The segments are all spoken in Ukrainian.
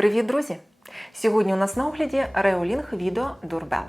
Привіт, друзі! Сьогодні у нас на огляді Reolink Video Doorbell.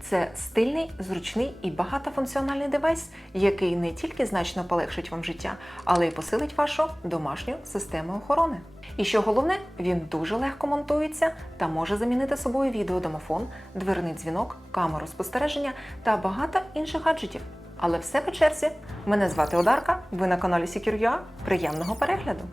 Це стильний, зручний і багатофункціональний девайс, який не тільки значно полегшить вам життя, але й посилить вашу домашню систему охорони. І що головне, він дуже легко монтується та може замінити собою відеодомофон, дверний дзвінок, камеру спостереження та багато інших гаджетів. Але все по черзі. Мене звати Одарка, ви на каналі Secure.ua. Приємного перегляду!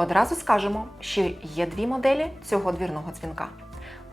Одразу скажемо, що є дві моделі цього двірного дзвінка.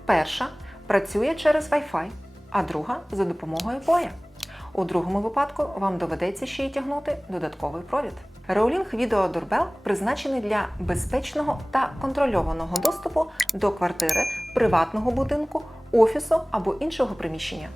Перша працює через Wi-Fi, а друга за допомогою боя. У другому випадку вам доведеться ще й тягнути додатковий провід. Reolink Video Doorbell призначений для безпечного та контрольованого доступу до квартири, приватного будинку, офісу або іншого приміщення.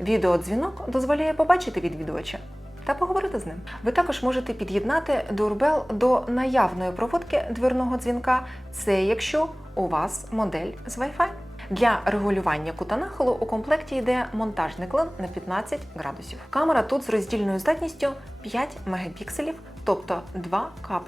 Відеодзвінок дозволяє побачити відвідувача та поговорити з ним. Ви також можете під'єднати дурбел до наявної проводки дверного дзвінка. Це якщо у вас модель з Wi-Fi. Для регулювання кута нахилу у комплекті йде монтажний клин на 15 градусів. Камера тут з роздільною здатністю 5 мегапікселів, тобто 2К+.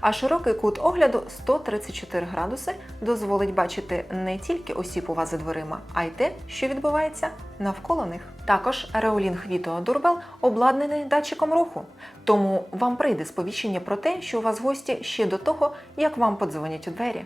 А широкий кут огляду 134 градуси дозволить бачити не тільки осіб у вас за дверима, а й те, що відбувається навколо них. Також Reolink Video Doorbell обладнаний датчиком руху, тому вам прийде сповіщення про те, що у вас гості ще до того, як вам подзвонять у двері.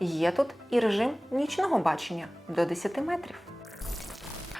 Є тут і режим нічного бачення до 10 метрів.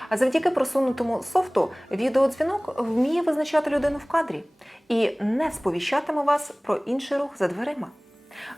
А завдяки просунутому софту відеодзвінок вміє визначати людину в кадрі і не сповіщатиме вас про інший рух за дверима.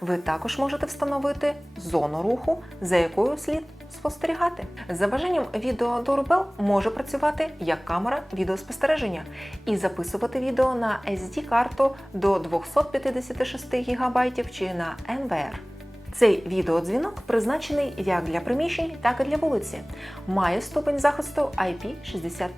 Ви також можете встановити зону руху, за якою слід спостерігати. За бажанням відеодорбел може працювати як камера відеоспостереження і записувати відео на SD-карту до 256 ГБ чи на NVR. Цей відеодзвінок призначений як для приміщень, так і для вулиці. Має ступень захисту IP65.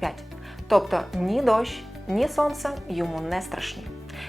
Тобто ні дощ, ні сонце йому не страшні.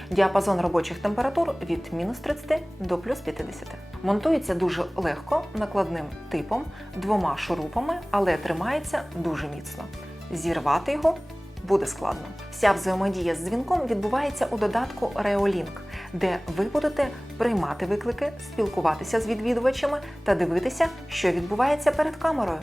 Діапазон робочих температур від мінус 30 до плюс 50. Монтується дуже легко, накладним типом, двома шурупами, але тримається дуже міцно. Зірвати його буде складно. Вся взаємодія з дзвінком відбувається у додатку Reolink, де ви будете приймати виклики, спілкуватися з відвідувачами та дивитися, що відбувається перед камерою.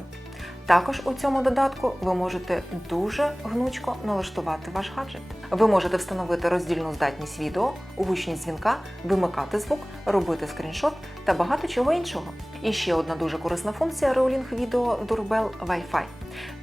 Також у цьому додатку ви можете дуже гнучко налаштувати ваш гаджет. Ви можете встановити роздільну здатність відео, гучність дзвінка, вимикати звук, робити скріншот та багато чого іншого. І ще одна дуже корисна функція Reolink Video Doorbell Wi-Fi.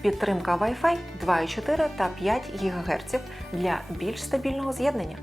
Підтримка Wi-Fi 2,4 та 5 ГГц для більш стабільного з'єднання.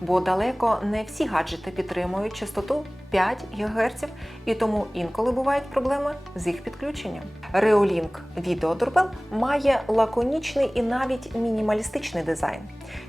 Бо далеко не всі гаджети підтримують частоту 5 ГГц, і тому інколи бувають проблеми з їх підключенням. Reolink Doorbell має лаконічний і навіть мінімалістичний дизайн.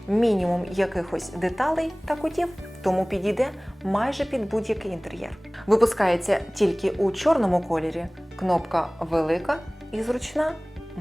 Мінімум якихось деталей та кутів, тому підійде майже під будь-який інтер'єр. Випускається тільки у чорному кольорі. Кнопка велика і зручна,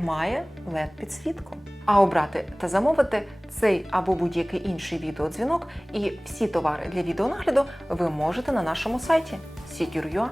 має led підсвітку. А обрати та замовити цей або будь-який інший відеодзвінок і всі товари для відеонагляду ви можете на нашому сайті Secure.ua.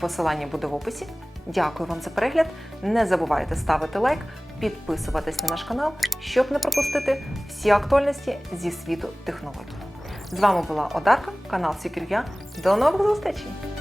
Посилання буде в описі. Дякую вам за перегляд. Не забувайте ставити лайк, підписуватись на наш канал, щоб не пропустити всі актуальності зі світу технологій. З вами була Одарка, канал Secure.ua. До нових зустрічей!